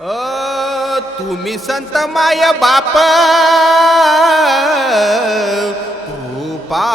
अ, तुम्ही संत माय बाप कृपावंत.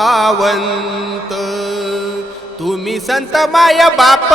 तुम्ही संत माय बाप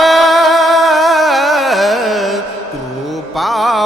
कृपावंत.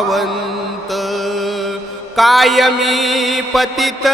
कायमी पतित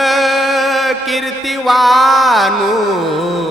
कीर्तिवानु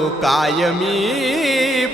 कायमी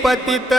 पतित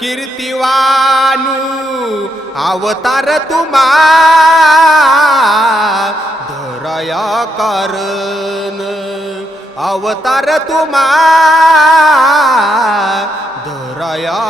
कीर्तिवानू अवतार तुम्हा धरया कारण. अवतार तुम्हा धरया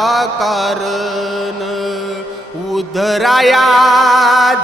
कारण. उधराया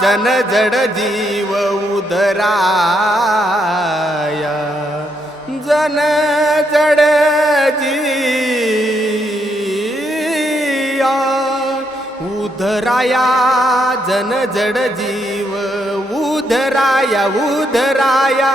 जन जड जीव उधराया उधराया जन जड जीव उधराया उधराया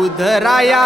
उधराया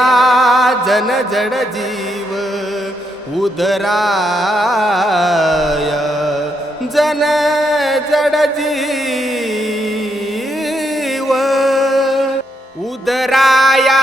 जन जड जीव उधराया जन जड जीव उधराया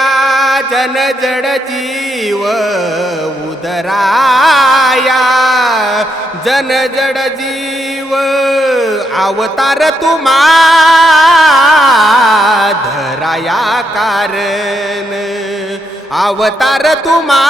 जन जड जीव उधराया जन जड जीव। अवतार तुमा धराया कारण अवतार तुमा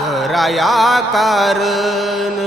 धराया कारण